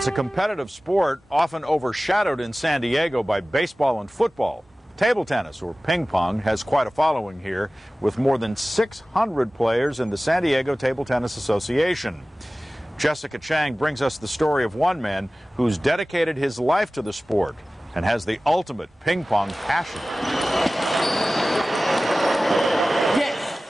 It's a competitive sport often overshadowed in San Diego by baseball and football. Table tennis, or ping pong, has quite a following here, with more than 600 players in the San Diego Table Tennis Association. Jessica Chang brings us the story of one man who's dedicated his life to the sport and has the ultimate ping pong passion.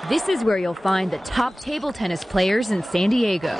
This is where you'll find the top table tennis players in San Diego.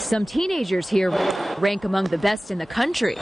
Some teenagers here rank among the best in the country.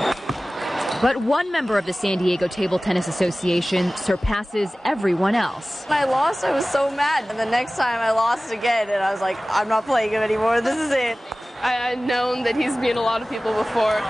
But one member of the San Diego Table Tennis Association surpasses everyone else. When I lost, I was so mad. And the next time I lost again, and I was like, I'm not playing him anymore. This is it. I had known that he's beat a lot of people before.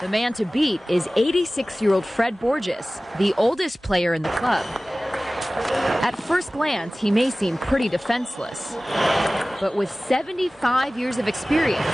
The man to beat is 86 year old Fred Borges, the oldest player in the club. At first glance, he may seem pretty defenseless. But with 75 years of experience,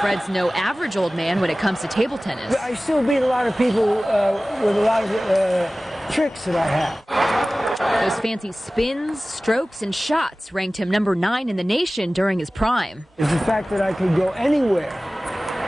Fred's no average old man when it comes to table tennis. I still beat a lot of people uh, with a lot of uh, tricks that I have. Those fancy spins, strokes, and shots ranked him number nine in the nation during his prime. It's the fact that I could go anywhere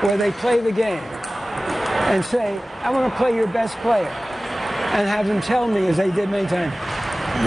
where they play the game and say, I want to play your best player, and have them tell me, as they did many times,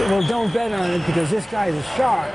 well, don't bet on it because this guy's a shark.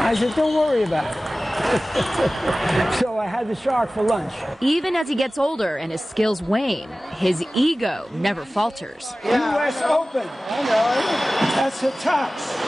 I said, don't worry about it. so I had the shark for lunch. Even as he gets older and his skills wane, his ego never falters. U.S. Open. I know. That's the tops.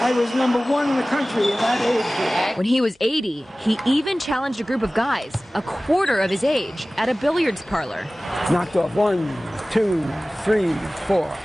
I was number one in the country in that age group. When he was 80, he even challenged a group of guys, a quarter of his age, at a billiards parlor. Knocked off one, two, three, four.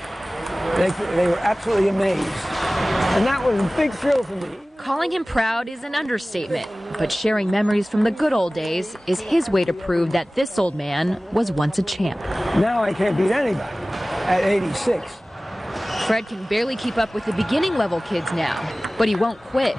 They, they were absolutely amazed. And that was a big thrill for me. Calling him proud is an understatement, but sharing memories from the good old days is his way to prove that this old man was once a champ. Now I can't beat anybody at 86. Fred can barely keep up with the beginning level kids now, but he won't quit.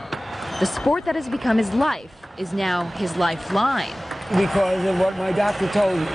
The sport that has become his life is now his lifeline. Because of what my doctor told me.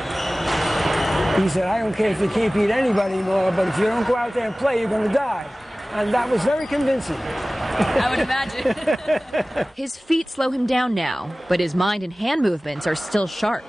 He said, I don't care if you can't beat anybody anymore, but if you don't go out there and play, you're going to die. And that was very convincing. I would imagine. his feet slow him down now, but his mind and hand movements are still sharp.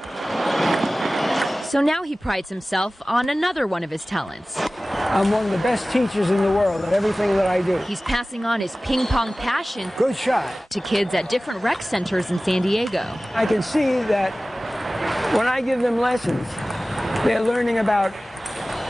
So now he prides himself on another one of his talents. I'm one of the best teachers in the world at everything that I do. He's passing on his ping pong passion Good shot. to kids at different rec centers in San Diego. I can see that when I give them lessons, they're learning about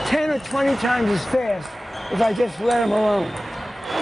10 or 20 times as fast if I just let them alone.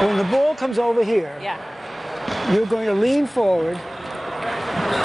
When the ball comes over here, Yeah. you're going to lean forward.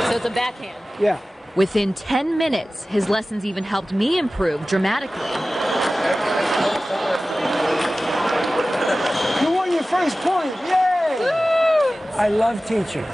So it's a backhand. Yeah. Within 10 minutes, his lessons even helped me improve dramatically. You won your first point. Yay! I love teaching,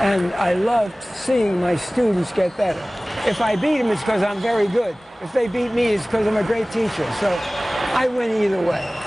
and I love seeing my students get better. If I beat them, it's because I'm very good. If they beat me, it's because I'm a great teacher. So I win either way.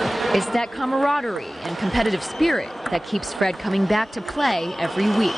It's that camaraderie and competitive spirit that keeps Fred coming back to play every week.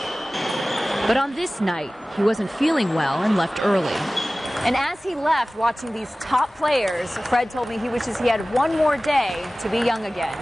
But on this night, he wasn't feeling well and left early. And as he left watching these top players, Fred told me he wishes he had one more day to be young again.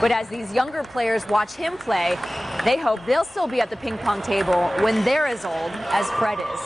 But as these younger players watch him play, they hope they'll still be at the ping pong table when they're as old as Fred is.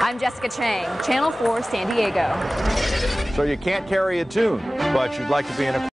I'm Jessica Chang, Channel 4 San Diego. So you can't carry a tune, but you'd like to be in a